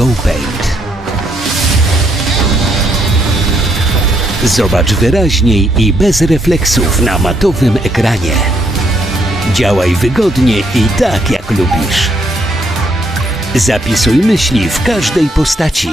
Go Paint. Zobacz wyraźniej i bez refleksów na matowym ekranie. Działaj wygodnie i tak jak lubisz. Zapisuj myśli w każdej postaci.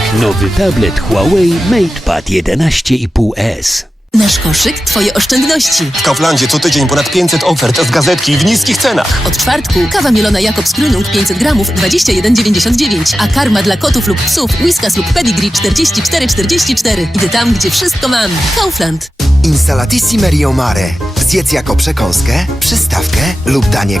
Nowy tablet Huawei MatePad 11,5S. Nasz koszyk, twoje oszczędności. W Kauflandzie co tydzień ponad 500 ofert z gazetki w niskich cenach. Od czwartku kawa mielona Jakobs Krunung 500 gramów 21,99, a karma dla kotów lub psów Whiskas lub Pedigree 44,44. Idę tam, gdzie wszystko mam. Kaufland. Instalatissime Rio Mare. Zjedz jako przekąskę, przystawkę lub danie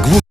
główne.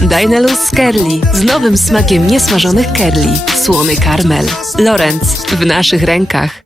Dinelus Curly z nowym smakiem niesmażonych curly. Słony karmel. Lorenz w naszych rękach.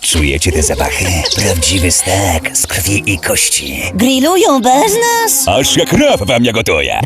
Czujecie te zapachy? Prawdziwy stek z krwi i kości. Grillują bez nas? Aż jak raf wam nie gotuje.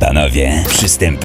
Panowie, przystęp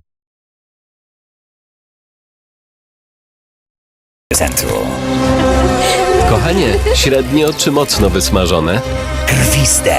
prezentu. Kochanie, średnio czy mocno wysmażone? Krwiste.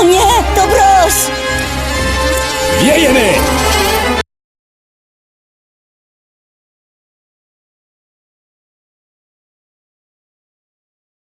O nie, to bros! Wiejemy!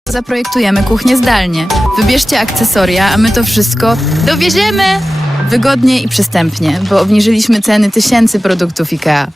Zaprojektujemy kuchnię zdalnie. Wybierzcie akcesoria, a my to wszystko dowieziemy! Wygodnie i przystępnie, bo obniżyliśmy ceny tysięcy produktów IKEA.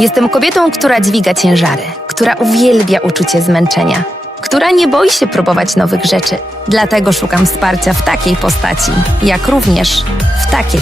Jestem kobietą, która dźwiga ciężary, która uwielbia uczucie zmęczenia, która nie boi się próbować nowych rzeczy. Dlatego szukam wsparcia w takiej postaci, jak również w takiej.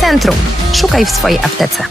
Centrum. Szukaj w swojej aptece.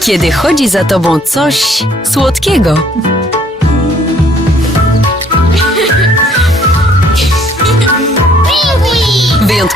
Kiedy chodzi za tobą coś słodkiego.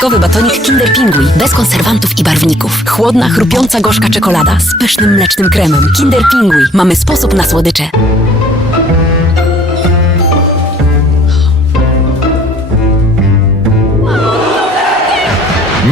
Wyjątkowy batonik Kinder Pingui, bez konserwantów i barwników. Chłodna, chrupiąca, gorzka czekolada z pysznym mlecznym kremem. Kinder Pingui. Mamy sposób na słodycze.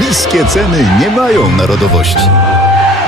Niskie ceny nie mają narodowości.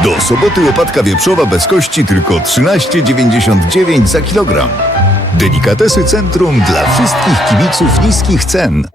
Do soboty łopatka wieprzowa bez kości tylko 13,99 za kilogram. Delikatesy Centrum dla wszystkich kibiców niskich cen.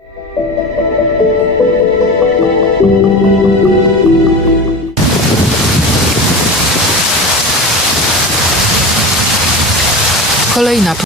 Kolejna